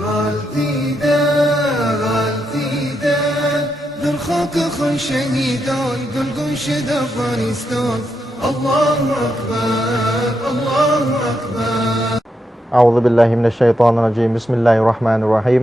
غالتيدان غالتيدان ذو خاك خن شهيدان قل قنشد افغانستان الله اكبر الله اكبر أعوذ بالله من الشيطان الرجيم بسم الله الرحمن الرحيم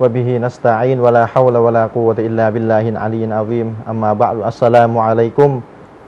وبه نستعين ولا حول ولا قوة إلا بالله العلي العظيم أما بعد السلام عليكم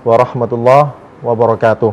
ورحمة الله وبركاته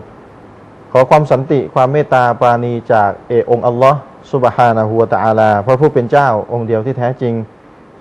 ขอความสันติความเมตตาปราณีจากเอกองค์อัลลอฮ์ สุบฮานะฮูวะตะอาลาพระผู้เป็นเจ้าองค์เดียวที่แท้จริง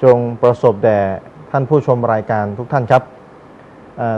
จงประสบแด่ท่านผู้ชมรายการทุกท่านครับ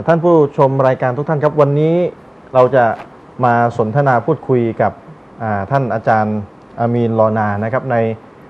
ท่านผู้ชมรายการทุกท่านครับ วันนี้เราจะมาสนทนาพูดคุยกับท่านอาจารย์อามีนลอนานะครับ ใน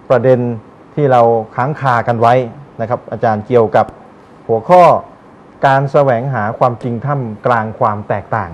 ประเด็นที่เราค้างคากันไว้นะครับ อาจารย์เกี่ยวกับหัวข้อการแสวงหาความจริงท่ามกลางความแตกต่าง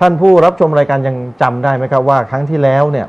ท่านผู้รับชมรายการยังจำได้ไหมครับว่า ครั้งที่แล้วเนี่ย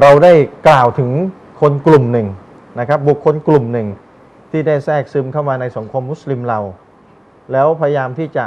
เราได้กล่าวถึงคนกลุ่มหนึ่งนะครับ บุคคลกลุ่มหนึ่งที่ได้แทรกซึมเข้ามาในสังคมมุสลิมเรา แล้วพยายามที่จะ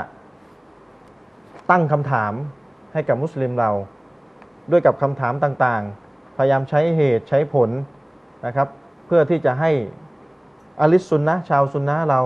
ตั้งคำถามให้กับมุสลิมเรา ด้วยกับคำถามต่างๆ พยายามใช้เหตุใช้ผลนะครับ เพื่อที่จะให้อลิสซุนนะชาวซุนนะเรา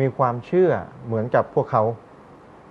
มีความเชื่อเหมือนกับพวกเขา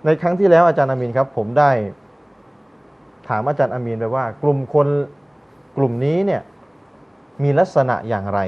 ในครั้งที่แล้วอาจารย์อามีนครับ ผมได้ถามอาจารย์อามีนไปว่ากลุ่มคน กลุ่มนี้เนี่ยมีลักษณะอย่างไร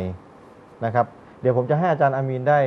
นะครับ เดี๋ยวผมจะให้อาจารย์อามีนได้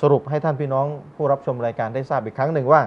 สรุปให้ท่านพี่น้องผู้รับชมรายการได้ทราบอีกครั้งหนึ่งว่า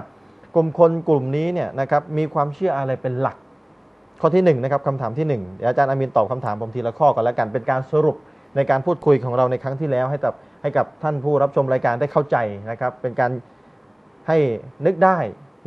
กลุ่มคนกลุ่มนี้เนี่ยนะครับมีความเชื่ออะไรเป็นหลัก ข้อที่หนึ่งนะครับคำถามที่หนึ่งเดี๋ยวอาจารย์อามีนตอบคำถามผมทีละข้อกันแล้วกันเป็นการสรุปในการพูดคุยของเราในครั้งที่แล้วให้กับให้กับท่านผู้รับชมรายการได้เข้าใจนะครับ เป็นการให้นึกได้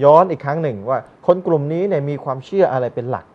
ย้อนอีกครั้งหนึ่งว่าคนกลุ่มนี้เนี่ยมีความเชื่ออะไรเป็นหลัก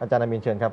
อาจารย์อามินเชิญครับ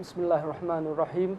بسم الله الرحمن الرحيم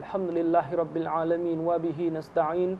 الحمد لله رب العالمين وبه نستعين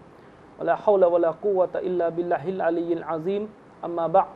ولا حول ولا قوة إلا بالله العلي العظيم أما بعد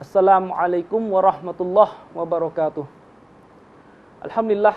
السلام عليكم ورحمة الله وبركاته อัลฮัมดุลิลละ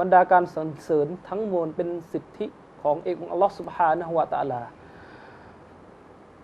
บรรดาการสรรเสริญทั้งมวลเป็นสิทธิของเอกองค์อัลลอฮ์ سبحانه และ تعالى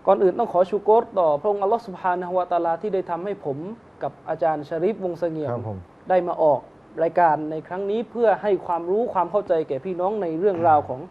ก่อนอื่นต้องขอชูโกรต่อพระองค์อัลลอฮ์ سبحانه และ تعالى ที่ได้ทำให้ผมกับอาจารย์ชะริฟวงศ์เสงี่ยม ครับผม ได้มาออก รายการในครั้งนี้เพื่อให้ความรู้ความเข้าใจแก่พี่น้องในเรื่องราวของ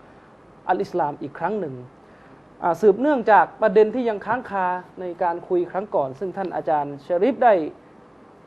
อัลอิสลามอีกครั้งหนึ่งอ่าสืบเนื่องจากประเด็นที่ยังค้างคาในการคุยครั้งก่อน ซึ่งท่านอาจารย์ชะริฟได้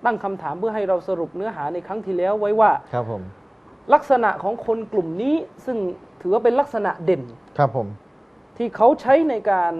ตั้งคำถามเพื่อให้เราสรุปเนื้อหาในครั้งที่แล้วไว้ว่าครับผมลักษณะของคนกลุ่มนี้ซึ่งถือว่าเป็นลักษณะเด่นครับผมที่เขาใช้ในการ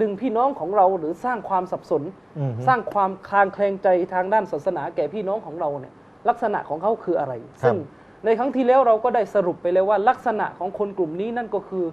ดึงพี่น้องของเราหรือสร้างความสับสนอือฮึสร้างความคลางแคลงใจทางด้านศาสนาแก่พี่น้องของเราเนี่ย ลักษณะของเขาคืออะไร ซึ่งในครั้งที่แล้วเราก็ได้สรุปไปแล้วว่าลักษณะของคนกลุ่มนี้นั่นก็คือ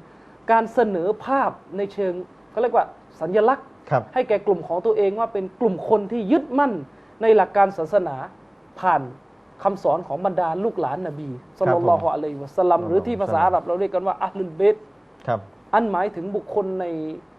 การเสนอภาพในเชิงเขาเรียกว่าสัญลักษณ์ครับให้แก่กลุ่มของตัวเองว่าเป็นกลุ่มคนที่ยึดมั่นในหลักการศาสนาผ่านคำสอนของบรรดาลูกหลานนบีสุลต่านละฮ์อะลัยฮิวะสัลลัมหรือที่ภาษาอาหรับเราเรียกกันว่าอัลลุลเบตครับอันหมายถึงบุคคลใน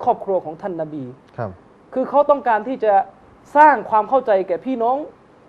ครอบครัวของท่านนบีครับ คือเขาต้องการที่จะสร้างความเข้าใจแก่พี่น้อง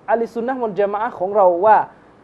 อะลิซุนนะฮ์วันจามะอะห์ของเราว่า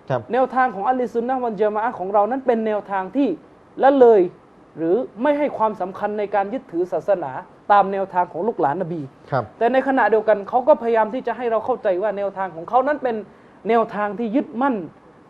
ครับแนวทางของอะลิซุนนะฮ์วันจามะอะห์ของเรานั้นเป็นแนวทางที่ละเลยหรือไม่ให้ความสำคัญในการยึดถือศาสนาตามแนวทางของลูกหลานนบีครับแต่ในขณะเดียวกันเขาก็พยายามที่จะให้เราเข้าใจว่าแนวทางของเขานั้นเป็นแนวทางที่ยึดมั่น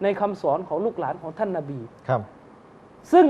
ในคำสอนของลูกหลานของท่านนบีครับ ซึ่ง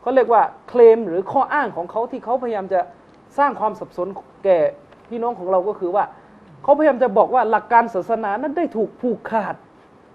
เขาเรียกว่าเคลมหรือข้ออ้างของเขาที่เขาพยายามจะสร้างความสับสนแก่พี่น้องของเราก็คือว่า เขาพยายามจะบอกว่าหลักการศาสนานั้นได้ถูกผูกขาด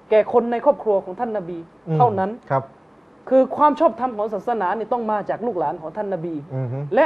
แก่คนในครอบครัวของท่านนาบีอืมเท่านั้นครับ คือความชอบธรรมของศาสนาเนี่ยต้องมาจากลูกหลานของท่านนาบีอือฮึและ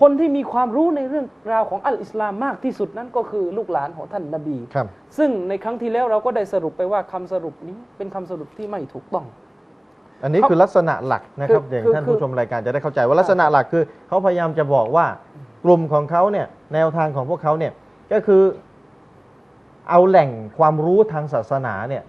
คนที่มีความรู้ในเรื่องราวของอัลอิสลามมากที่สุดนั้นก็คือลูกหลานของท่านนาบีครับ ซึ่งในครั้งที่แล้วเราก็ได้สรุปไปว่าคำสรุปนี้เป็นคำสรุปที่ไม่ถูกต้อง อันนี้คือลักษณะหลักนะครับคืออย่างคือท่านคือผู้ชมรายการจะได้เข้าใจว่าลักษณะหลักคือเขาพยายามจะบอกว่ากลุ่มของเขาเนี่ยแนวทางของพวกเขาเนี่ยก็คือ เอาแหล่งความรู้ทางศาสนาเนี่ย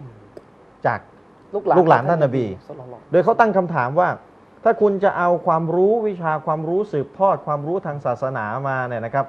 จากลูกหลานลูกหลานท่านนบีศ็อลลัลลอฮุโดยเขาตั้งคำถามว่า ถ้าคุณจะเอาความรู้วิชาความรู้สืบทอดความรู้ทางศาสนามาเนี่ยนะครับ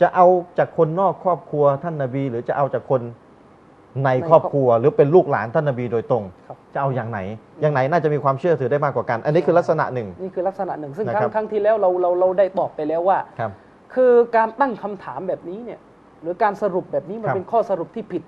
จะเอาจากคนนอกครอบครัวท่านนบี หรือจะเอาจากคนในครอบครัว หรือเป็นลูกหลานท่านนบีโดยตรง ครับ จะเอาอย่างไหน อย่างไหนน่าจะมีความเชื่อถือได้มากกว่ากัน อันนี้คือลักษณะหนึ่ง นี่คือลักษณะหนึ่งซึ่งนะคครัรั้บงครั้งที่แล้วเราเราเราได้ตอบไปแล้วว่า ครับ คือการตั้งคำถามแบบนี้เนี่ย หรือการสรุปแบบนี้มันครับเป็นข้อสรุปที่ผิด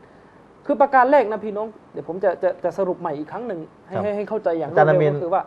คือประการแรกนะพี่น้อง เดี๋ยวผมจะจะจะสรุปใหม่อีกครั้งหนึ่งให้ครับให้ให้เข้าใจอย่างรวอาจารดย์อามิเร็นวก็คือว่า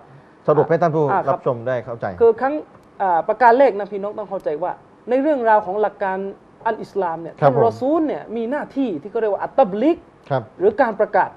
สรุปให้ท่านผู้อ่าครับ รับชมได้เข้าใจ คือครั้งอ่าประการแรกนะพี่น้องต้องเข้าใจว่า ในเรื่องราวของหลักการอันอิสลามเนี่ยครับท่านผม รอซูลเนี่ยมีหน้าที่ที่เขาเรียกว่าอัตตับลิก ครับ หรือการประกาศ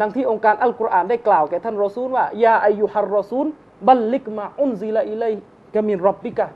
ดังที่องค์การอัลกุรอานได้กล่าวแก่ท่านรอซูลว่ายาอายุฮัรรอซูล บัลลิกมาอุนซิลาอิลัยกามินรับบิกะ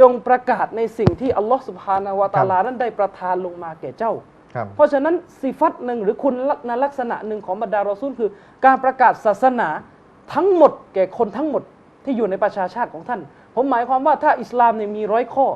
จงประกาศในสิ่งที่อัลลอฮ์สุบฮานาวะตะอาลานั้นได้ประทานลงมาแก่เจ้าครับเพราะฉะนั้นสิฟัตหนึ่งหรือคุณลักษณะหนึ่งของบรรดารอซูลคือ การประกาศศาสนาทั้งหมดแก่คนทั้งหมดที่อยู่ในประชาชาติของท่าน ผมหมายความว่าถ้าอิสลามเนี่ยมีร้อยข้อ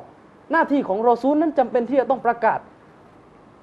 หน้าที่ของรอซูลนั้นจำเป็นที่จะต้องประกาศ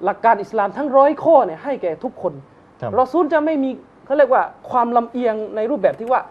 หลักการอิสลามทั้งร้อยข้อเนี่ยให้แก่ทุกคนครับรอซูลจะไม่มีเขาเรียกว่าความลำเอียงในรูปแบบที่ว่า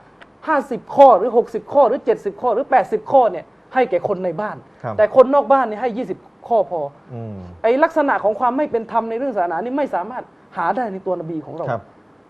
50 ข้อหรือ 60 ข้อหรือ 70 ข้อหรือ 80 ข้อเนี่ย ให้แก่คนในบ้าน ครับแต่คนนอกบ้านเนี่ยให้ 20 ข้อพออืมไอ้ลักษณะของความไม่เป็นธรรมในเรื่องศาสนานี่ไม่สามารถหาได้ในตัวนบีของเรา ครับ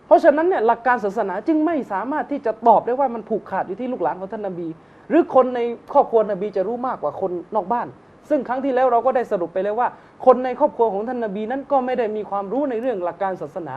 เพราะฉะนั้นเนี่ยหลักการศาสนาจึงไม่สามารถที่จะตอบได้ว่ามันผูกขาดอยู่ที่ลูกหลานของท่านนบี หรือคนในครอบครัวนบีจะรู้มากกว่าคนนอกบ้าน ซึ่งครั้งที่แล้วเราก็ได้สรุปไปแล้วว่า คนในครอบครัวของท่านนบีนั้นก็ไม่ได้มีความรู้ในเรื่องหลักการศาสนา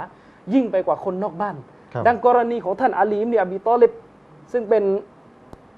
ยิ่งไปกว่าคนนอกบ้าน ครับ ดังกรณีของท่านอาลีมเนี่ยอบีตอลิบซึ่งเป็น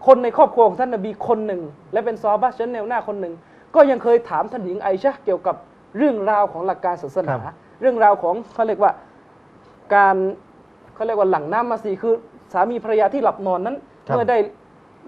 คนในครอบครัวของท่านนบีคนหนึ่ง และเป็นซอฮาบะห์ชั้นแนวหน้าคนหนึ่ง ก็ยังเคยถามท่านหญิงไอชะห์เกี่ยวกับเรื่องราวของหลักการศาสนาครับเรื่องราวของเขาเรียกว่าการเขาเรียกว่าหลังน้ำมาสีคือ สามีภรรยาที่หลับนอนนั้นครับเมื่อได้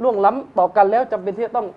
ล่วงล้ำต่อกันแล้วจำเป็นที่จะต้อง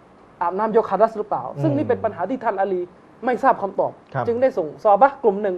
อาบน้ำยกคารัสหรือเปล่า ซึ่งนี่เป็นปัญหาที่ท่านอาลีไม่ทราบคำตอบครับจึงได้ส่งซอฮาบะห์กลุ่มหนึ่ง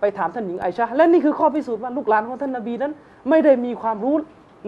ไปถามท่านหญิงไอชาและนี่คือข้อพิสูจน์ว่าลูกหลานของท่านนบีนั้น ไม่ได้มีความรู้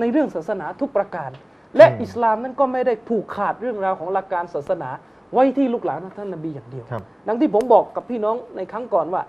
ในเรื่องศาสนาทุกประการ และอืมอิสลามนั้นก็ไม่ได้ผูกขาดเรื่องราวของหลักการศาสนา ไว้ที่ลูกหลานของท่านนบีอย่างเดียว ครับ ดังที่ผมบอกกับพี่น้องในครั้งก่อนว่า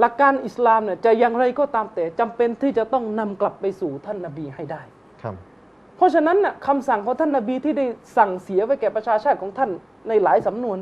หลักการอิสลามเนี่ยจะอย่างไรก็ตามแต่จำเป็นที่จะต้องนำกลับไปสู่ท่านนบีให้ได้ ครับ เพราะฉะนั้นน่ะคำสั่งของท่านนบีที่ได้สั่งเสียไว้แก่ประชาชาติของท่านในหลายสำนวน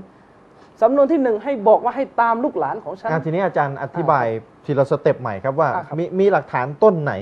สำนวนที่หนึ่งให้บอกว่าให้ตามลูกหลานของฉัน การทีนี้อาจารย์อธิบายทีละสเต็ปใหม่ครับว่า อ่าครับ มีมีหลักฐานต้นไหน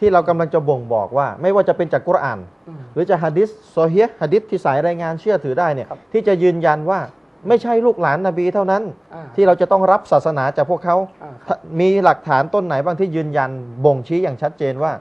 ที่เรากำลังจะบ่งบอกว่า ไม่ว่าจะเป็นจากกุรอานอืมหรือจะฮะดิษโซเฮียฮะดิษที่สายรายงานเชื่อถือได้เนี่ยครับที่จะยืนยันว่าไม่ใช่ลูกหลานนบีเท่านั้นอ่าที่เราจะต้องรับศาสนาจากพวกเขาอ่าครับมีหลักฐานต้นไหนบ้างที่ยืนยันบ่งชี้อย่างชัดเจนว่า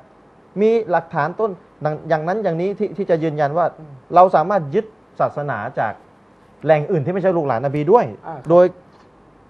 มีหลักฐานต้นดังอย่างนั้นอย่างนี้ที่ที่จะยืนยันว่า เราสามารถยึดศาสนาจากแหล่งอื่นที่ไม่ใช่ลูกหลานนบีด้วยอ่าครับโดย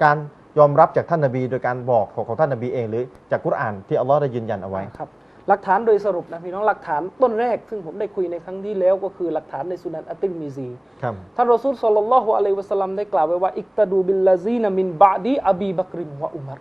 การยอมรับจากท่านนบี โดยการบอกของของท่านนบีเองหรือจากกุรอานที่อัลลอฮ์ได้ยืนยันเอาไว้ครับ หลักฐานโดยสรุปนะพี่น้องหลักฐานต้นแรก ซึ่งผมได้คุยในครั้งที่แล้วก็คือหลักฐานในสุนันอัตติรมิซีครับท่านรอซูลสัลลัลลอฮุอะลัยฮิวะสัลลัมได้กล่าวไว้ว่าอิกตาดูบิลลาซีนมินบาดีอบีบักรินวะอุมัร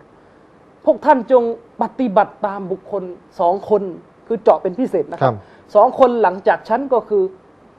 พวกท่านจงปฏิบัติตามบุคคลสองคนคือเจาะเป็นพิเศษนะครัครับบสองคนหลังจากฉันก็คือ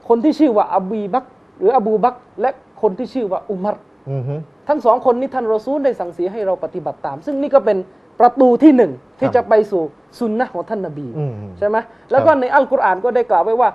คนที่ชื่อว่าอบีบักหรืออบูบักและคนที่ชื่อว่าอุมัรอือฮึทั้งสองคนนี้ท่านรอซูลได้สั่งเสียให้เราปฏิบัติตาม ซึ่งนี่ก็เป็น ประตูที่หนึ่งที่ครับจะไปสู่สุนนะของท่านนบีอืมใช่ไหมแล้วก็ในอัลกุรอานก็ได้กล่าวไว้ว่า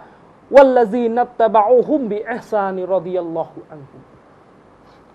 วัลลซีนัตตะบะอูฮุมบิอิห์ซานิรดิยัลลอฮุอันฮุม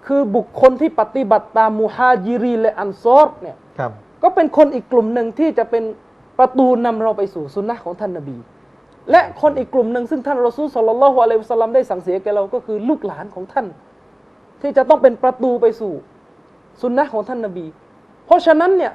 คือบุคคลที่ปฏิบัติตามมุฮาจิรีนและอันซอรเนี่ยครับก็เป็นคนอีกกลุ่มหนึ่งที่จะเป็นประตูนำเราไปสู่สุนนะของท่านนบี และคนอีกกลุ่มหนึ่งซึ่งท่านรอซูลสลลัลลอฮุอะลัยฮิวะสัลลัมได้สั่งเสียแก่เราก็คือลูกหลานของท่าน ที่จะต้องเป็นประตูไปสู่สุนนะของท่านนบี เพราะฉะนั้นเนี่ย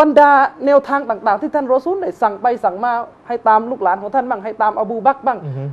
บรรดาแนวทางต่าง ๆ ที่ท่านรอซูลได้สั่งไปสั่งมาให้ตามลูกหลานของท่านบ้างให้ตามอบูบักรบ้างอือฮึ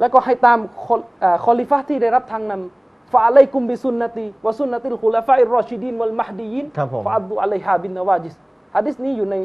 แล้วก็ให้ตามคอลเอ่อคอลิฟะห์ที่ได้รับทางนำฟาอะลัยกุมบิสุนนตีวะสุนนติลคุลาฟาอิรรอชิดีนวัลมหดียินครับผมฟาอัดดุอะลัยฮาบินนวาจิสฮะดิษนี้อยู่ใน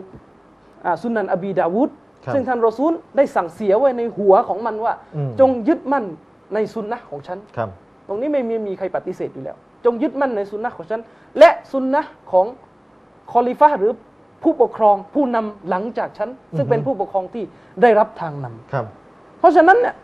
อ่าสุนันอบีดาวุดครับซึ่งท่านรอซูลได้สั่งเสียไว้ในหัวของมันว่าอืมจงยึดมั่นในสุนนะของฉันครับตรงนี้ไม่มีมีใครปฏิเสธอยู่แล้ว จงยึดมั่นในสุนนะของฉัน และสุนนะของ คอลิฟะห์หรือผู้ปกครองผู้นำหลังจากฉัน ซึ่งเป็นผู้ปกครองที่ได้รับทางนำครับ เพราะฉะนั้นเนี่ย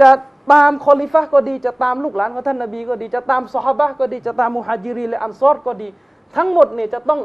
จะตามคอลิฟะห์ก็ดีจะตามลูกหลานของท่านนบีก็ดีจะตามซอฮาบะห์ก็ดีจะตามมุฮัจิรีนและอันซอรก็ดี ทั้งหมดเนี่ยจะต้อง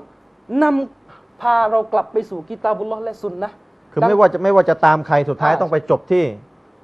นำพาเรากลับไปสู่กิตาบุลลอฮ์และสุนนะห์คือไม่ว่าจะไม่ว่าจะตามใครสุดท้ายอ่าต้องไปจบที่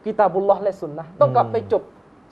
กิตาบุลลอฮ์และสุนนะห์ต้องกลับไปจบ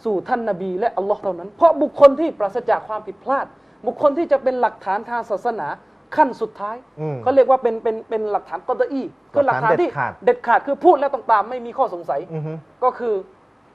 สู่ท่านนบี และอัลลอฮ์เท่านั้น เพราะบุคคลที่ปราศจากความผิดพลาด บุคคลที่จะเป็นหลักฐานทางศาสนา ขั้นสุดท้ายอืมเขาเรียกว่าเป็นเป็นเป็นหลักฐานกอดอีคือหลักฐานที่หลักฐานเด็ดขาด เด็ดขาดคือพูดแล้วต้องตามไม่มีข้อสงสัย อือฮึ ก็คือ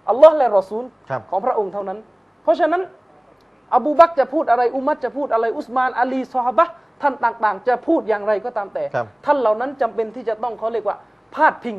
อัลลอฮ์และรอซูลครับของพระองค์เท่านั้น เพราะฉะนั้น อบูบักรจะพูดอะไรอุมัรจะพูดอะไรอุสมานอาลีซอฮาบะห์ท่านต่างๆ จะพูดอย่างไรก็ตามแต่ ครับท่านเหล่านั้นจำเป็นที่จะต้องเขาเรียกว่าพาดพิง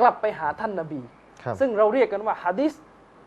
กลับไปหาท่านนบี ครับซึ่งเราเรียกกันว่าฮะดิษ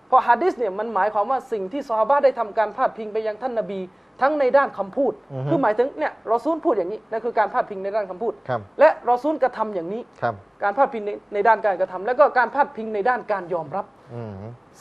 เพราะฮะดิษเนี่ยมันหมายความว่าสิ่งที่ซอฮาบะห์ได้ทำการพาดพิงไปยังท่านนบี ทั้งในด้านคำพูด อือฮึคือหมายถึงเนี่ยรอซูลพูดอย่างนี้นั่นคือการพาดพิงในด้านคำพูด ครับ และรอซูลกระทำอย่างนี้ ครับการพาดพิงในในด้านการกระทำแล้วก็การพาดพิงในด้านการยอมรับ อืม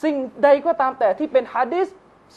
สิ่งใดก็ตามแต่ที่เป็นฮะดิษ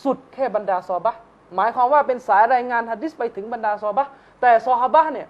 สุดแค่บรรดาซอฮาบะห์หมายความว่าเป็นสายรายงานฮะดิษไปถึงบรรดาซอฮาบะห์แต่ซอฮาบะห์เนี่ย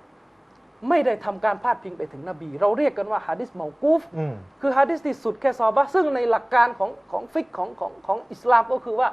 ไม่ได้ทำการพาดพิงไปถึงนบี เราเรียกกันว่าฮะดิษเมากูฟ อืม คือฮะดิษที่สุดแค่ซอฮาบะห์ซึ่งในหลักการของของฟิกของของของอิสลามก็คือว่า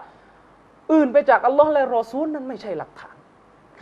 อื่นไปจากอัลลอฮ์และรอซูลนั้นไม่ใช่หลักฐาน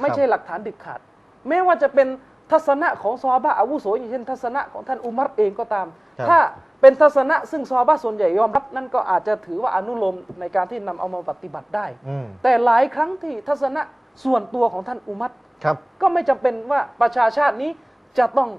ไม่ใช่หลักฐานเด็ดขาด แม้ว่าจะเป็นทัศนะของซอฮาบะห์อาวุโสอย่างเช่นทัศนะของท่านอุมัรเองก็ตามครับถ้าเป็นทัศนะซึ่งซอฮาบะห์ส่วนใหญ่ยอมรับ นั่นก็อาจจะถือว่าอนุโลมในการที่นำเอามาปฏิบัติได้อืมแต่หลายครั้งที่ทัศนะส่วนตัวของท่านอุมัรครับก็ไม่จำเป็นว่าประชาชาตินี้จะต้อง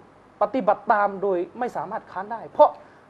ปฏิบัติตามโดยไม่สามารถค้านได้ เพราะ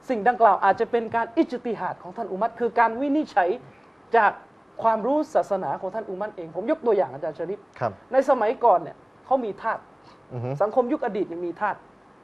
สิ่งดังกล่าวอาจจะเป็นการอิจติฮัดของท่านอุมัตคือการวินิจฉัยจาก ความรู้ศาสนาของท่านอุมัตเอง ผมยกตัวอย่างอาจารย์ชริปครับในสมัยก่อนเนี่ยเขามีทาสอือฮึสังคมยุคอดีตเนี่ยมีทาส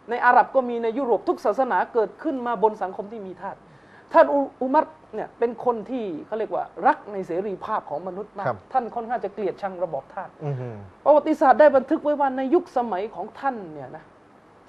ในอาหรับก็มีในยุโรปทุกศาสนาเกิดขึ้นมาบนสังคมที่มีทาสท่านอุอุมัรเนี่ยเป็นคนที่เขาเรียกว่ารักในเสรีภาพของมนุษย์มากครับ ท่านค่อนข้างจะเกลียดชังระบอบทาส อือฮึ ประวัติศาสตร์ได้บันทึกไว้ว่าในยุคสมัยของท่านเนี่ยนะ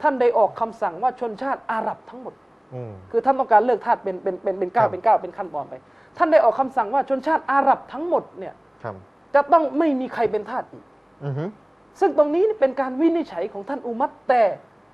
ท่านได้ออกคำสั่งว่าชนชาติอาหรับทั้งหมด อืม คือท่านต้องการเลิกทาสเป็นเป็นเป็นเป็นก้าควรับ เป็นก้าวเป็นขั้นตอนไป ท่านได้ออกคำสั่งว่าชนชาติอาหรับทั้งหมดเนี่ยครับจะต้องไม่มีใครเป็นทาสอีกอือฮึซึ่งตรงนี้เป็นการวินิจฉัยของท่านอุมัตแต่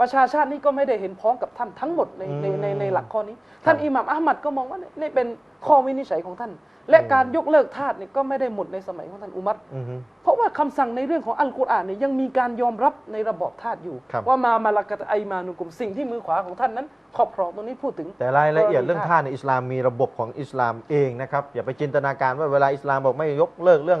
ประชาชาตินี่ก็ไม่ได้เห็นพ้องกับท่านทั้งหมดในในในในหลักข้อนี้ ท่านอิหม่ามอัลมัดก็มองว่าเนี่ยนี่เป็นข้อวินิจฉัยของท่าน และการยกเลิกทาสเนี่ยก็ไม่ได้หมดในสมัยของท่านอุมัตอือฮึเพราะว่าคำสั่งในเรื่องของอัลกุรอานเนี่ยยังมีการยอมรับในระบอบทาสอยู่ครับว่ามามาลากะตะไอมานุกุมสิ่งที่มือขวาของท่านนั้น ครอบครองตรงนี้พูดถึง แต่รายละเอียดกรณีเรื่องทาสท่าสในอิสลามมีระบบของอิสลามเองนะครับ อย่าไปจินตนาการว่าเวลาอิสลามบอกไม่ยกเลิกเรื่อง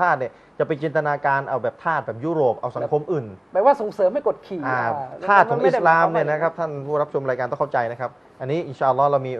ท่าสเนี่ยจะไปจินตนาการเอาแบบท่าสแบบยุโรปเอาสังคมอื่นแปลว่าส่งเสริมให้กดขี่อ่าอ่าท่าสของไได้อิสลามหเนี่ยควนะครับท่านผู้รับชมรายการต้องเข้าใจนะครับ อันนี้อินชาอัลลอฮ์เรามี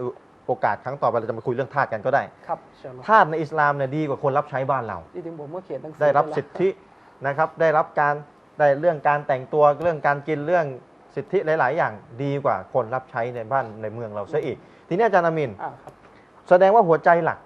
โอกาสครั้งต่อไปเราจะมาคุยเรื่องท่าสกันก็ได้ครับเชิญมาท่าสในอิสลามเนี่ยดีกว่าคนรับใช้บ้านเราที่ถึงผมก็เขียนหนังสือได้รับปแล้วสิทธินะครับ ได้รับการได้เรื่องการแต่งตัวเรื่องการกินเรื่อง สิทธิหลาย ๆ อย่างดีกว่าคนรับใช้ในบ้านในเมืองเราซะอีก ทีนี้อาจารย์อามิน อ่าครับ แสดงว่าหัวใจหลัก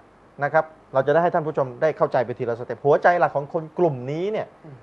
นะครับ เราจะได้ให้ท่านผู้ชมได้เข้าใจไปทีละสเต็ปหัวใจหลักของคนกลุ่มนี้เนี่ยอืม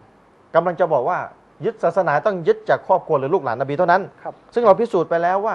กำลังจะบอกว่ายึดศาสนาต้องยึดจากครอบครัวหรือลูกหลานนบีเท่านั้น ครับซึ่งเราพิสูจน์ไปแล้วว่า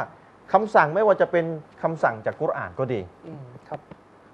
คำสั่งไม่ว่าจะเป็นคำสั่งจากกุรอานก็ดี อืมครับ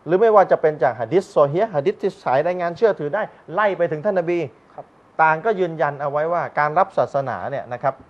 หรือไม่ว่าจะเป็นจากหะดิษโซเฮียหะดิษที่สายรายงานเชื่อถือได้ไล่ไปถึงท่านนบีครับ ต่างก็ยืนยันเอาไว้ว่าการรับศาสนาเนี่ยนะครับครับ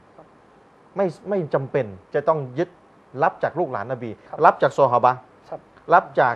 ไม่ไม่จำเป็นจะต้องยึดรับจากลูกหลานนบี ครับรับจากซอฮาบะห์ครับรับจาก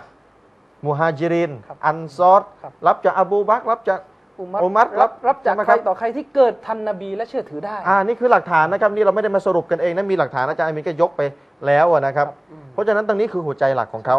มุฮาจิริน ครับอันซอรครับ รับจากอบูบักรรับจาก อุมัรอุมัรรับรับจากใช่ไหมใครครับ ต่อใครที่เกิดทันนบีและเชื่อถือได้ อ่านี่คือหลักฐานนะครับนี่เราไม่ได้มาสรุปกันเองนะมีหลักฐานอาจารย์อามินก็ยกไปแล้วอะนะครับ ครับอืม เพราะฉะนั้นตรงนี้คือหัวใจหลักของเขา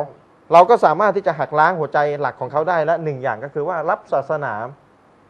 เราก็สามารถที่จะหักล้างหัวใจหลักของเขาได้และหนึ่งอย่างก็คือว่ารับศาสนา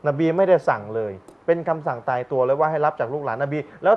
นบีไม่ได้สั่งเลย เป็นคำสั่งตายตัวเลยว่าให้รับจากลูกหลานนบี แล้ว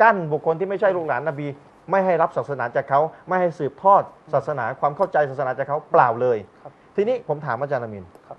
กั้นบุคคลที่ไม่ใช่ลูกหลานนบี ไม่ให้รับศาสนาจากเขาไม่ให้สืบทอดศาสนาความเข้าใจศาสนาจากเขาเปล่าเลย ครับ ทีนี้ผมถามอาจารย์อามินครับ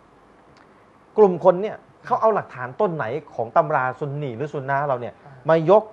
กลุ่มคนเนี่ยเขาเอาหลักฐานต้นไหนของตำราซุนนีหรือซุนนะเราเนี่ย มายก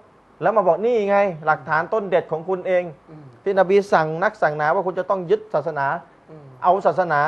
แล้วมาบอกนี่ไง หลักฐานต้นเด็ดของคุณเอง อืมที่นบีสั่งนักสั่งนาว่าคุณจะต้องยึดศาสนา อืมเอาศาสนา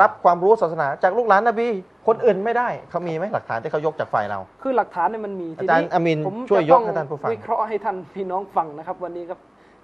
รับความรู้ศาสนาจากลูกหลานนบี คนอื่นไม่ได้เขามีไหมหลักฐานที่เขายกจากฝ่ายเรา คือหลักฐานเนี่ยมันมีอาจารย์อามินผมช่วยจะยกต้องให้ท่านผู้ฟังวิเคราะห์ให้ท่านพี่น้องฟังนะครับ วันนี้ครับ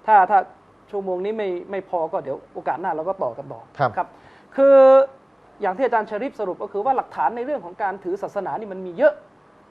ถ้าถ้าชั่วโมงนี้ไม่ไม่พอก็เดี๋ยวโอกาสหน้าเราก็ต่อกันต่อครับครับคืออย่างที่อาจารย์ชริปสรุปก็คือว่าหลักฐานในเรื่องของการถือศาสนานี่มันมีเยอะ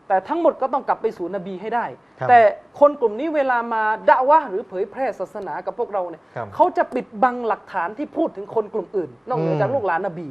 แต่ทั้งหมดก็ต้องกลับไปสู่นบีให้ได้ ครับแต่คนกลุ่มนี้เวลามาดะวะห์หรือเผยแพร่ศาสนากับพวกเราเนี่ยครับเขาจะปิดบังหลักฐานที่พูดถึงคนกลุ่มอื่น นอกเหนือจากอืมลูกหลานนบี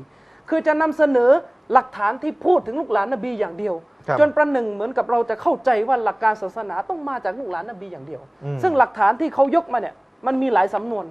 คือจะนำเสนอหลักฐานที่พูดถึงลูกหลานนบีอย่างเดียว ครับจนประหนึ่งเหมือนกับเราจะเข้าใจว่าหลักการศาสนาต้องมาจากลูกหลานนบีอย่างเดียว อืม ซึ่งหลักฐานที่เขายกมาเนี่ยมันมีหลายสำนวน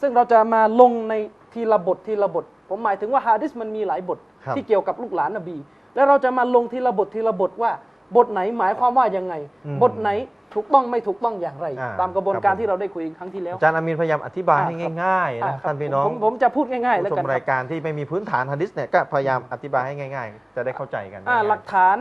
ซึ่งเราจะมาลงในทีละบททีละบท ผมหมายถึงว่าฮะดิษมันมีหลายบทครับ ที่เกี่ยวกับลูกหลานนบี แล้วเราจะมาลงทีละบททีละบทว่า บทไหนหมายความว่ายังไง อืมบทไหนถูกต้องไม่ถูกต้องอย่างไร อ่าตามกระบวนการครับผม ที่เราได้คุยครั้งที่แล้ว อาจารย์อามีนพยายามอธิบายให้อ่าครับ ง่ายๆอ่านะครับท่านพี่ผมน้องผมผมจะพูดง่ายๆ แล้วผู้ชกันมครารับยการที่ไม่มีพื้นฐานฮะดิษเนี่ยก็พยายามอธิบายให้ง่าย ๆ จะได้เข้าใจกันอ่าง่ายๆ หลักฐาน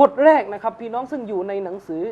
บทแรกนะครับ พี่น้องซึ่งอยู่ในหนังสือ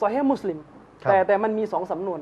ซอฮีห์มุสลิม ครับ แต่แต่มันมีสองสำนวน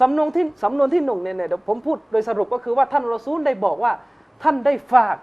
สำนวนที่สำนวนที่หนึ่งเนี่ยเนี่ยเดี๋ยวผมพูดโดยสรุปก็คือว่าท่านรอซูลได้บอกว่า ท่านได้ฝาก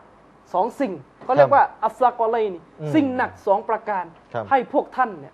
สองสิ่งเขาเรียกว่าอัสซากอลัยนี่สิ่งหนักสองประการครับให้พวกท่านเนี่ย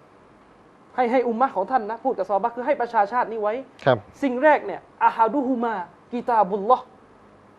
ให้ให้อุมมะห์ของท่านนะพูดกับซอฮาบะห์คือให้ประชาชาตินี้ไว้ครับสิ่งแรกเนี่ยอาฮาดุฮูมากิตาบุลลอฮ์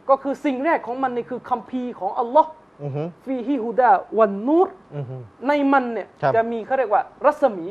ก็คือสิ่งแรกของมันนี่คือคัมภีร์ของอัลลอฮ์อือฮึฟีฮิฮุดาวันนูรอือฮึในมันเนี่ยครับจะมีเขาเรียกว่า รัศมี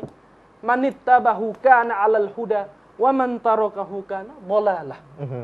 มานิตตาบะฮูกานะอัลลฮุดาวะมันตารกะฮูกานะบอลาละอือฮึ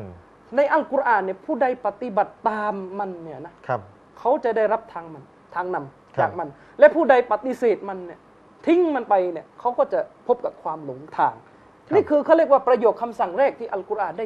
ในอัลกุรอานเนี่ยผู้ใดปฏิบัติตามมันเนี่ยนะครับ เขาจะได้รับทางมันทางนำครับจากมัน และผู้ใดปฏิเสธมันเนี่ยทิ้งมันไปเนี่ยเขาก็จะพบกับความหลงทาง นี่คือเขาเรียกว่าประโยคคำสั่งแรกที่อัลกุรอานได้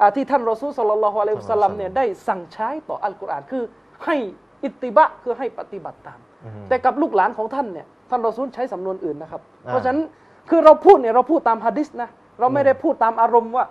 อ่าที่ท่านรอซูลสัลลัลลอฮุอะลัยฮิวะสัลลัมเนี่ยได้สั่งใช้ต่ออัลกุรอานคือให้อิตติบะคือให้ปฏิบัติตามอือฮึแต่กับลูกหลานของท่านเนี่ยท่านรอซูลใช้สำนวนอื่นนะครับอ่าเพราะฉะนั้นคือเราพูดเนี่ยเราพูดตามฮะดิษนะเราไม่ได้พูดตามอารมณ์ว่า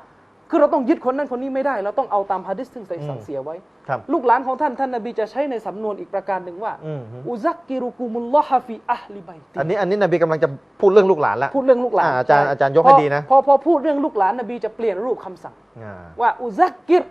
คือเราต้องยึดคนนั้นคนนี้ไม่ได้ เราต้องเอาตามฮะดิษซึ่งใส่สั่งเสียไว้ ครับ ลูกหลานของท่านท่านนบีจะใช้ในสำนวนอีกประการหนึ่งว่า อืมฮึ อุซักกิรุกุมุลลอฮะฟีอัลลิบัยติอันนี้อันนี้นบีกำลังจะพูดเรื่องลูกหลานละ พูดเรื่องลูกหลานอ่าอาจารย์ใช่อาจารย์ยกให้พอดีนะ พอพอพูดเรื่องลูกหลานนบีจะเปลี่ยนรูปคำสั่ง อ่า ว่าอุซักกิร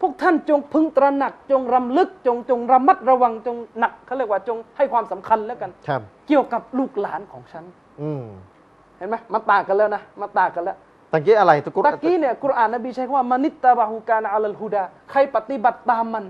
พวกท่านจงพึงตระหนัก จงรำลึกจงจงระมัดระวังจงหนักเขาเรียกว่าจงให้ความสำคัญแล้วกัน ครับ เกี่ยวกับลูกหลานของฉัน อืม เห็นไหมมาต่างกันแล้วนะมาต่างกันแล้ว ตะกี้อะไรตะกุรตะกี้เนี่ยกุรอานนบีใช้คำว่ามานิตตาบาฮูกานะอัลลฮุดาใครปฏิบัติตามมัน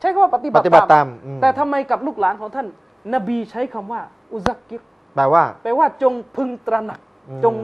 ใช้คำว่าปฏิบัปติฏิบัติตามอืมแต่ทำไมกับลูกหลานของท่าน นบีใช้คำว่า อุซักกิรแปลว่า แปลว่าจงพึงตระหนักอืมจง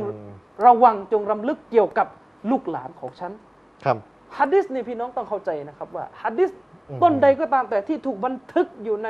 ระวังจงรำลึกเกี่ยวกับลูกหลานของฉัน ครับฮัดดิสนี่พี่น้องต้องเข้าใจนะครับว่าฮัดดิสอืมต้นใดก็ตามแต่ที่ถูกบันทึกอยู่ใน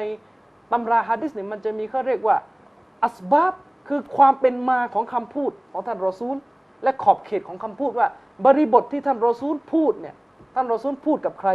ตำราฮัดดิสเนี่ยมันจะมีเขาเรียกว่า อัสบาบคือความเป็นมาของคำพูดของท่านรอซูล และขอบเขตของคำพูดว่า บริบทที่ท่านรอซูลพูดเนี่ยท่านรอซูลพูดกับใคร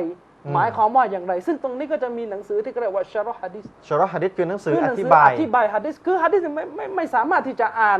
หมายความว่าอย่างไร ซึ่งตรงนี้ก็จะมีหนังสือที่เรียกว่าชารอฮัดดิสชรอฮะดิษคือหนังสือคือหอนังสืธิบายอธิบายฮัดดิสคือฮัดดิสเนี่ยไม่ไม่ไม่สามารถที่จะอ่าน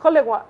เขาเรียกว่า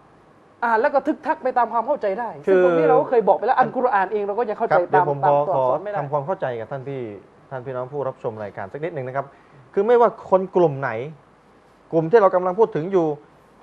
อ่านแล้วก็ทึกทักไปตามความเข้าใจได้คือซึ่งตรงนี้เราก็เคยบอกไปแล้วอันกุรอานเองเราก็ยังเข้าคใจรับเดี๋ยตาวมผมตาขมอตัวขอัอกษรไม่ได้ทำความเข้าใจกับท่านพี่ท่านพี่น้องผู้รับชมรายการสักนิดหนึ่งนะครับ คือไม่ว่าคนกลุ่มไหน กลุ่มที่เรากำลังพูดถึงอยู่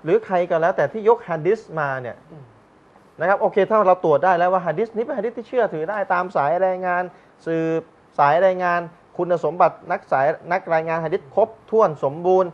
หรือใครก็แล้ว แต่ที่ยกฮะดิษมาเนี่ยนะครับโอเค ถ้าเราตรวจได้แล้วว่าฮะดิษนี้เป็นฮะดิษที่เชื่อถือได้ตามสายรายงานสืบสายรายงาน คุณสมบัตินักสายนักรายงานฮะดิษครบถ้วนสมบูรณ์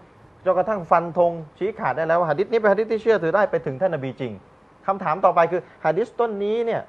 จนกระทั่งฟันธงชี้ขาดได้แล้วว่าฮะดิษนี้เป็นฮะดิษที่เชื่อถือได้ไปถึงท่านนบีจริงคำถามต่อไปคือฮะดิษต้นนี้เนี่ย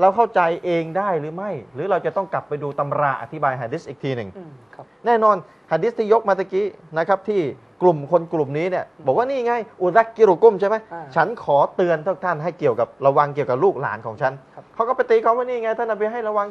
เราเข้าใจเองได้หรือไม่ หรือเราจะต้องกลับไปดูตำราอธิบายฮะดิษอีกทีหนึ่งอืมครับแน่นอนฮะดิษที่ยกมาตะกี้นะครับที่กลุ่มคนกลุ่มนี้เนี่ยบอกว่านี่ไงอุรักกิรุกุมใช่ไหมอ่าฉันขอเตือนทุกท่านให้เกี่ยวกับระวังเกี่ยวกับลูกหลานของฉันครับเขาก็ไปตีเขาว่านี่ไงท่านนบีให้ระวัง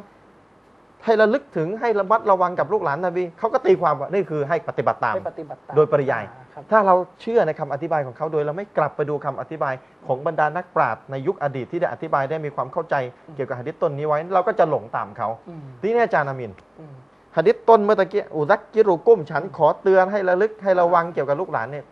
ให้ระลึกถึงให้ระมัดระวังกับลูกหลานนบีเขาก็ตีความว่านี่คือให้ปฏิบัติตามให้ปฏิบัติตามโดยปริยายอ่ ครับถ้าเราเชื่อในคำอธิบายของเขาโดย เราไม่กลับไปดูคำอธิบายของบรรดานักปราชญ์ในยุคอดีตที่ได้อธิบายได้มีความเข้าใจเกี่ยวกับหะดิษต้นนี้ไว้ เราก็จะหลงตามเขาอืมที่นี่อาจารย์อามินอืมหะดิษต้นเมื่อตะกี้อุรักกิรุกุ้มฉันขอเตือนให้ระลึกให้ระวังเกี่ยวกับลูกหลานเนี่ย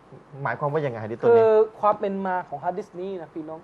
หมายความว่ายังไงหะดิษต้นคืนี้อความเป็นมาของฮะดิษนี้นะพี่น้อง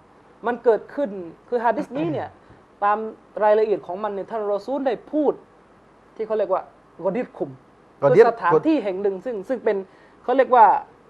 มันเกิดขึ้นคือฮะดิษนี้เนี่ย ตามรายละเอียดของมันเนี่ยท่านรอซูลได้พูด ที่เขาเรียกว่ากอดิษคุม กอคืดิษอสถานที่แห่งหนึ่งซึ่งซึ่งเป็น เขาเรียกว่า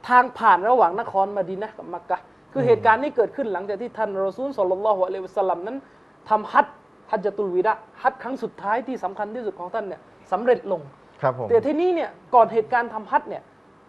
ทางผ่านระหว่างนครมาดีนะห์กับมักกะฮ์คือเหตุการณ์นี้เกิดขึ้นหลังจากที่ท่านรอซูลสลลัลลอฮุอะลัยฮิวะสัลลัมนั้นทำฮัจญ์ฮัจญะตุลวิดะห์ฮัจญ์ครั้งสุดท้ายที่สำคัญที่สุดของท่านเนี่ยสำเร็จลงครับผมแต่ทีนี้เนี่ยก่อนเหตุการณ์ทำฮัจญ์เนี่ย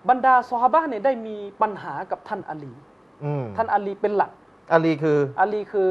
บรรดาซอฮาบะห์เนี่ยได้มีปัญหากับท่านอาลีอืมท่านอาลีเป็นหลักอาลีคืออาลีคือ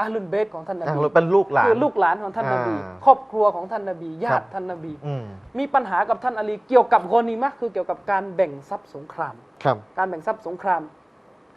อาลุนเบตของท่านนอะบีเป็นลูกหลานคือลูกหลานของท่านนบีอ่าครอบครัวของท่านนบีญาครัติบท่านนบีอืมมีปัญหากับท่านอาลีเกี่ยวกับกรณีมะห์คือเกี่ยวกับการแบ่งทรัพย์สงครามครับ การแบ่งทรัพย์สงคราม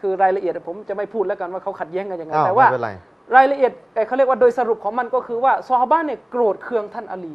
คือรายละเอียดผมจะไม่พูดแล้วกันว่าเขาขัดแย้งกันยังไงอ้าวแต่ว่าไม่เป็นไรรายละเอียดเอ่อเขาเรียกว่าโดยสรุปของมันก็คือว่าซอฮาบะห์เนี่ยโกรธเคืองท่านอาลี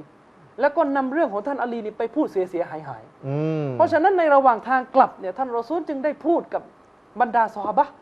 แล้วก็นำเรื่องของท่านอาลีนี่ไปพูดเสียเสียหายหายอืมๆเพราะฉะนั้นในระหว่างทางกลับเนี่ยท่านรอซูลจึงได้พูดกับบรรดาซอฮาบะห์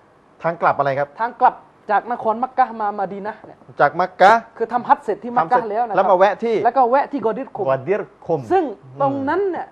ทางกลับอะไรครับ ทางกลับ จากนครมักกะฮ์มามาดีนะห์เนี่ยจากมักกะคือทำฮัจญ์เสร็จที่มักทำเสร็กะจฮ์แล้วนะคแล้รัวมาแวะที่แล้วก็แวะที่กอดิษคุมกวาดิรคมซึ่งตรงนั้นเนี่ย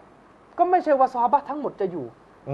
ก็ไม่ใช่ว่าซอฮาบะห์ทั้งหมดจะอยู่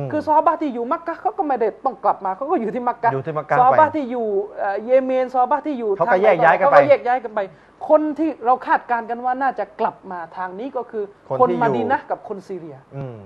ม คือซอฮาบะห์ที่อยู่มักกะฮ์เขาก็ไม่ได้ต้องกลับมาเขาก็อยู่ที่มักกะฮ์อยู่ที่มักกะฮ์ซอฮาบะห์ไปที่อยู่เอ่อเยเมนซอฮาบะห์ที่อยู่เขาก็ทงแยกย้ายกันไปเขาก็แยกย้ายกันไป คนที่เราคาดการณ์กันว่าน่าจะกลับมาทางนี้ก็คือคนคนที่อยู่ มาดีนะห์กับคนซีเรียอืม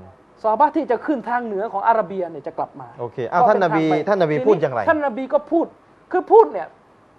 ซอฮาบะห์ที่จะขึ้นทางเหนือของอาระเบียเนี่ยจะกลับมาโอเคอ้าวท่านนบีก็เป็ทงไปท่านนบีทีพูดอย่างไร ท่านนบีก็พูด คือพูดเนี่ย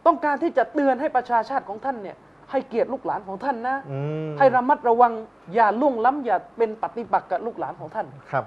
ต้องการที่จะเตือนให้ประชาชาติของท่านเนี่ยให้เกียรติลูกหลานของท่านนะ อืมให้ระมัดระวังอย่าล่วงล้ำอย่าเป็นปฏิปักษ์กับลูกหลานของท่าน ครับ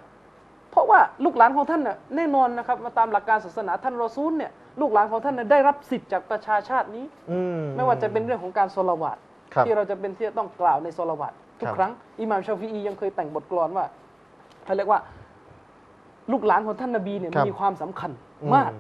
เพราะว่าลูกหลานของท่านน่ะแน่นอนนะครับมาตามหลักการศาสนาท่านรอซูลเนี่ยลูกหลานของท่านน่ะได้รับสิทธิ์จากประชาชาตินี้ อืมไม่ว่าจะเป็นเรื่องของการโซลาวาตครับ ที่เราจะเป็นที่จะต้องกล่าวในโซลาวาตทุกครับ ครั้งอิหม่ามชาฟีอียังเคยแต่งบทกลอนว่าเขาเรียกว่า ลูกหลานของท่านนบีเนี่ยครับมีความสำคัญอืมมาก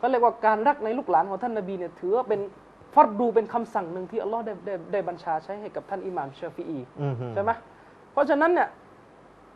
เขาเรียกว่าการรักในลูกหลานของท่านนบีเนี่ยถือว่าเป็นฟัดดูเป็นคำสั่งหนึ่งที่อัลลอฮ์ได้ได้ได้บัญชาใช้ให้กับท่านอิหม่ามชาฟีอีอืมใช่ไหมเพราะฉะนั้นเนี่ย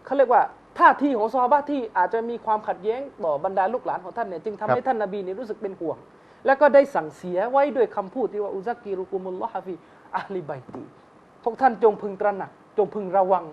เขาเรียกว่าท่าทีของซอฮาบะห์ที่อาจจะมีความขัดแย้งต่อบรรดาลูกหลานของท่านเนี่ยจึงทำให้ท่านนบีเนี่ยรู้สึกเป็นห่วง แล้วก็ได้สั่งเสียไว้ด้วยคำพูดที่ว่าอุซักกีรุกุมุลลอฮะฟีอัลลิบัยตีพวกท่านจงพึงตระหนัก จงพึงระวัง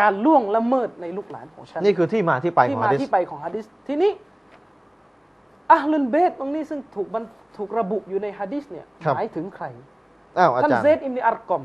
การล่วงละเมิดในลูกหลานของฉันนี่คือที่มาที่ไปขที่องมาฮะดิษที่ไปของฮะดิษทีนี้ อัลลุนเบตตรงนี้ซึ่งถูกบันถูกระบุอยู่ในฮะดิษเนี่ยหมายถึงใคร อ้าวอาท่านจารย์ เซดอิมนีอัรกอม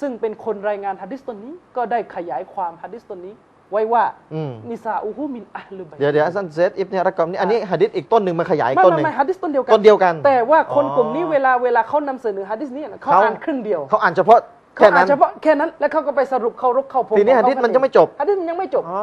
ซึ่งเป็นคนรายงานฮะดิษตนนี้ ก็ได้ขยายความฮะดิษตนนี้ ไว้ว่าอืม นิซาอูฮุมินอัลลุบัยเดี๋ยวเดี๋ยวท่านเซดอิบเนี่ยรักกอมนี่อันนี้หะดิษอีกต้นหนึ่งมาขยายอีกไม่ต้นหไม่นึ่ง ไม่ฮะดิษต้นเดียวกันต้นเดียวกันแต่ว่าคนอ๋อกลุ่มนี้เวลาเวลาเขานำเสนอฮะดิษนี้เขาเขา อ่านครึ่งเดียว เขาอ่านเฉพาะ เขาแค่อ่านั้นน เฉพาะแค่นั้นแล้วเขาก็ไปสรุปเข้ารกเข้าพงทีนี้ของหะดิษเขามันยังไม่จบ ฮะดิษมันยังไม่จบ อ๋อ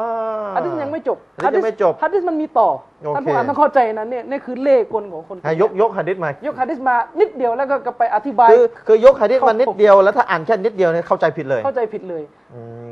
ฮะดิษยังไม่จบฮะดิษยังไม่จบฮะดิษมันมีต่อโอเค ท่านผู้อ่านต้องเข้าใจนะเนี่ยนี่คือเล่ห์กลของคนกลุ่มให้ยกยกหะดิษมายกฮะดิษมานิดเดียวแล้วก็ก็ไปอธิบาย คือคือยกหะดิษมาเข้านิดเดียวแล้วถ้าอ่านแค่นิดเดียวเนี่ยเข้าใจผิดเลยเข้าใจผิดเลย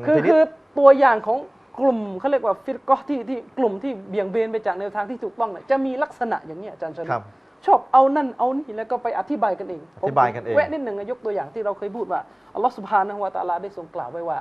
มคือทีนี้ คือตัวอย่างของกลุ่มเขาเรียกว่าฟิรกอที่ที่กลุ่มที่เบี่ยงเบนไปจากแนวทางที่ถูกต้องเนี่ยจะมีลักษณะอย่างนี้ยอาจารย์ชครันะบ ชอบเอานั่นเอานี่แล้วก็ไปอธิบายกันเองอธิบายกันเองแวะนิดหนึ่งนะยกตัวอย่างที่เราเคยพูดว่าอัลลอฮฺสุบฮานะฮูวะตะอาลาได้ทรงกล่าวไว้ว่า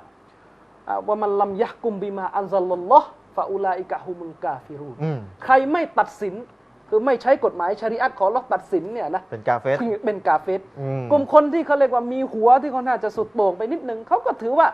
อ่าว่ามันลัมยะกุมบิมาอันซัลลัลลอฮ์ฟาอูลาอิกะฮุมุลกาฟิรูนอืมใครไม่ตัดสินคือไม่ใช้กฎหมายชริอะห์ของอัลลอฮ์ตัดสินเนี่ยนะเป็นกาเฟสเป็นกาเฟสอืมกลุ่มคนที่เขาเรียกว่ามีหัวที่เขาน่าจะสุดโต่งไปนิดนึงเขาก็ถือว่า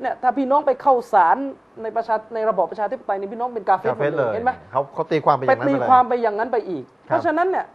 เนี่ยถ้าพี่น้องไปเข้าสารในประชาในระบอบประชาธิปไตยนี่พี่น้องเป็นกาเฟสกาหเฟมสดเลเลยยเห็นไหมเขาเขาตีความไปอไปย่างนั้นตีไปเลยความไปอย่างนั้นไปอีกครับเพราะฉะนั้นเนี่ย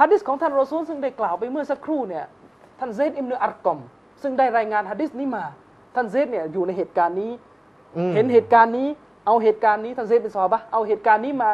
ฮะดิษของท่านรอซูลซึ่งได้กล่าวไปเมื่อสักครู่เนี่ยท่านเซดอิมนุอัรกอม ซึ่งได้รายงานฮะดิษนี้มา ท่านเซดเนี่ยอยู่ในเหตุการณ์นี้อืมเห็นเหตุการณ์นี้ เอาเหตุการณ์นี้ท่านเซดเป็นซอฮาบะห์เอาเหตุการณ์นี้มา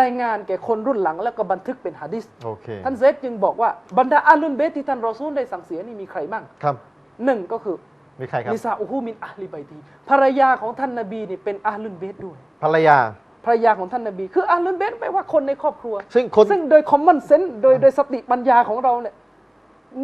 รายงานแก่คนรุ่นหลังแล้วก็บันทึกเป็นฮะดิษโอเคท่านเซดจึงบอกว่าบรรดาอาลุนเบตที่ท่านรอซูลได้สั่งเสียนี่มีใครบ้างครับหนึ่งก็คือมีใครครับนิซาอูฮูมินอัลลิบัยตีภรรยาของท่านนบีนี่เป็นอาลุนเบตด้วย ภรรยา ภรรยาของท่านนบี คืออาลุนเบตแปลว่าคนในครอบครัว ซึ่งคน ซึ่งโดยคอมมอนเซนส์โดยโดยสติปัญญาของเราเนี่ย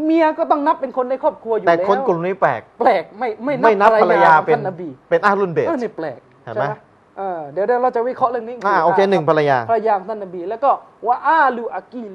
เมียก็ต้องนับเป็นคนในครอบครัวอยู่แต่แล้วคนกลุ่มนี้แปลก แปลกไม่ไม่ไม่นับภรรยาของเป็น ท่านนบีเป็นอารุนเบส เออนี่แปลกเห็นไหม ใช่เออเดี๋ยวเดี๋ยวเราจะวิเคราะห์เรื่องนี้อ่าโอเคหนึ่งภรรยาภรรยาของท่านนบี แล้วก็ว่าอาลูอากีล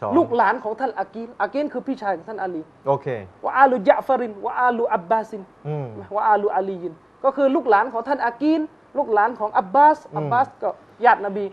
สองลูกหลานของท่านอากีลอากีลคือพี่ชายของท่านอาลีโอเค ว่าอาลูยะฟารินว่าอาลูอับบาซิน อืมว่าอาลูอาลียินก็คือลูกหลานของท่านอากีน ลูกหลานของอับบาส อับบาสก็ญาตินบี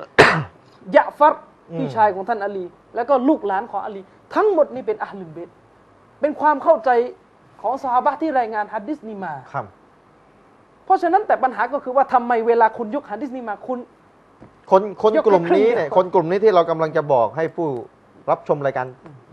ยะฟัรพี่ชายของท่านอาลี แล้วก็ลูกหลานของอาลี ทั้งหมดนี่เป็นอัลลุนเบตเป็นความเข้าใจของสหาบะห์ที่รายงานฮัดดิสนี้มาครับ เพราะฉะนั้นแต่ปัญหาก็คือว่าทำไมเวลาคุณยกฮัดดิสนี้มาคุณ คนคนยกกลุ่มนี้แค่ครึ่งเดียวเนี่ยคนกลุ่มนี้ที่เรากำลังจะบอกให้ผู้รับชมรายการ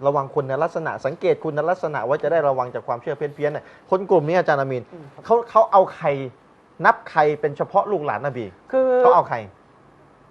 ระวังคุณลักษณะ สังเกตคุณลักษณะว่าจะได้ระวังจากความเชื่อเพี้ยนๆเนี่ยคนกลุ่มนี้อาจารย์อามีนเขาเขาเอาใคร นับใครเป็นเฉพาะลูกหลานนบีคือเขาเอาใคร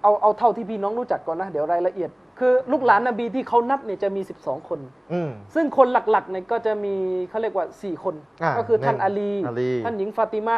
เอาเอาเท่าที่พี่น้องรู้จักก่อนนะ เดี๋ยวรายละเอียด คือลูกหลานนบีที่เขานับเนี่ยจะมี 12 คน อืม ซึ่งคนหลักๆเนี่ยก็จะมีเขาเรียกว่า 4 คน อ่าก็คือท่านแน่นอาลี อาลี ท่านหญิงฟาติมา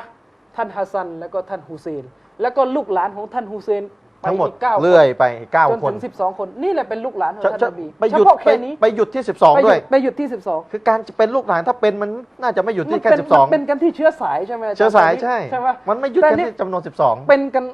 ท่านฮัสซัน แล้วก็ท่านฮุเซน แล้วก็ลูกหลานของท่านฮุเซนไป ทั้งหมดอีกเก้าคนเรื่อยไปเก้าจนคน ถึง 12 คน นี่แหละเป็นลูกหลานของจะท่านจะนบีไปหเฉยุดพาะไปแค่นี้ไปหยุดที่12ไปหด้วย ไปหยุดที่ 12คือการจะเป็นลูกหลานถ้าเป็นมันน่าจะไม่หยุดมัที่นแค่เป็นมันเป็น12กันที่เชื้อสายใช่ไหมจรเชื้อสายตนนี้ใช่ใช่ไหมมันไม่หยุดแต่กันนี่ที่จำนวน 12 เป็นกัน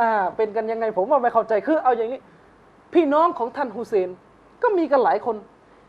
อ่าเป็นกันยังไงผมว่าไม่เข้าใจคือเอาอย่างนี้ พี่น้องของท่านฮุเซนก็มีกันหลายคน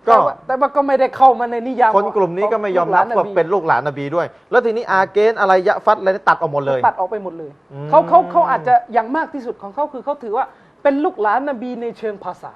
ก็ แต่ว่าแต่ว่าก็ไม่ได้เข้ามาในนิยามคนกลุ่มนี้ก็ไม่ยอมรับขงว่าลูกหลเป็นลูกหลานนบีด้วย แล้วทีนี้อาเกนอะไรยะฟัดอะไรนี่ตัดออกหมดเลย ตัดออกไปหมดเลยอืม เขาเขาเขาอาจจะอย่างมากที่สุดของเขาคือเขาถือว่าเป็นลูกหลานนบีในเชิงภาษา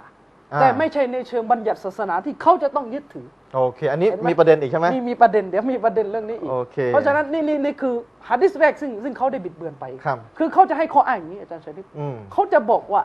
อ่าแต่ไม่ใช่ในเชิงบัญญัติศาสนาที่เขาจะต้องยึดถือ โอเค อันนี้เห็นไหม มีประเด็นอีกใช่ไหมมีมีประเด็นเดี๋ยวมีประเด็นเรื่องนี้อีก โอเคเพราะฉะนั้นนี่นี่นี่คือฮะดิษแรกซึ่งซึ่งเขาได้บิดเบือนไปครับคือเขาจะให้ข้ออ้างอย่างนี้อาจารย์ชัยทิพย์อืม เขาจะบอกว่า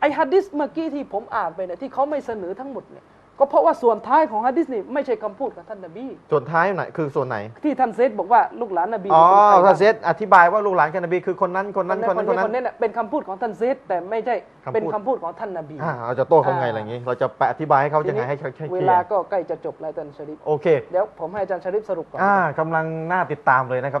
ไอ้ฮะดิษเมื่อกี้ที่ผมอ่านไปเนี่ยที่เขาไม่เสนอทั้งหมดเนี่ย ก็เพราะว่าส่วนท้ายของฮะดิษนี่ไม่ใช่คำพูดของท่านนบี ส่วนท้ายไหนคือส่วนไหน ที่ท่านเซตบอกว่าลูกหลานนบีอ๋อเป็นใครบ้างท่านเซตอธิบายว่าลูกหลานแค่นบีคือคนนั้นคนนั้นคนนั้นคนนั้น คนนี้น่ะเป็นคำพูดของท่านเซตแต่ไม่ใช่คำพูด เป็นคำพูดของท่านนบีอ่าเราจะโต้เขาไงอ่าอะไรอย่างงี้ เราจะไปอธิบายให้เขายังไงให้เขาให้เวเคลียลาร์ก็ใกล้จะจบแล้วอาจารย์ชริปโอเค เดี๋ยวผมให้อาจารย์ชริปสรุปก่อน อ่ากำลังน่าติดตามเลยนะครั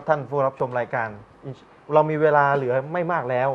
บท่านผู้รับชมรายการอินชเรามีเวลาเหลือไม่มากแล้ว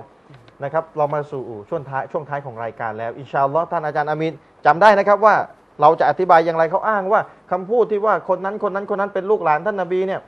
นะครับ เรามาสู่ช่วงท้ายช่วงท้ายของรายการแล้ว อินชาอัลลอฮ์ท่านอาจารย์อามีนจำได้นะครับว่า เราจะอธิบายอย่างไรเขาอ้างว่าคำพูดที่ว่าคนนั้นคนนั้นคนนั้นเป็นลูกหลานท่านนบีเนี่ย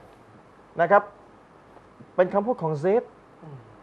นะครับ เป็นคำพูดของเซฟ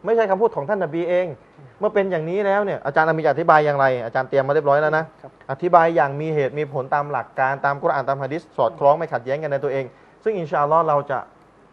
ไม่ใช่คำพูดของท่านนบีเอง เมื่อเป็นอย่างนี้แล้วเนี่ยอาจารย์อามีนจะอธิบายอย่างไรอาจารย์เตรียมมาเรียบร้อยแล้วนะครับอธิบายอย่างมีเหตุมีผลตามหลักการตามกุรอานตามฮะดิษสอดคล้องไม่ขัดแย้งกันในตัวเอง ซึ่งอินชาอัลลอฮ์เราจะ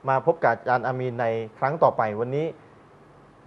มาพบกับอาจารย์อามีนในครั้งต่อไปวันนี้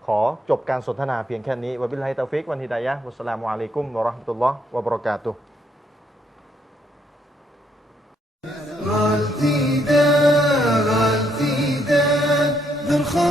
ขอจบการสนทนาเพียงแค่นี้วะบิลลาฮิตาฟิกวันฮิดายะฮ์วัสสลามุอะลัยกุมวะเราะห์มะตุลลอฮ์วะบะเราะกาตุฮ์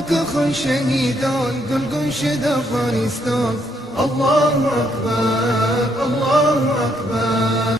كخن شهيدان قل شد أفغانستان. الله أكبر الله أكبر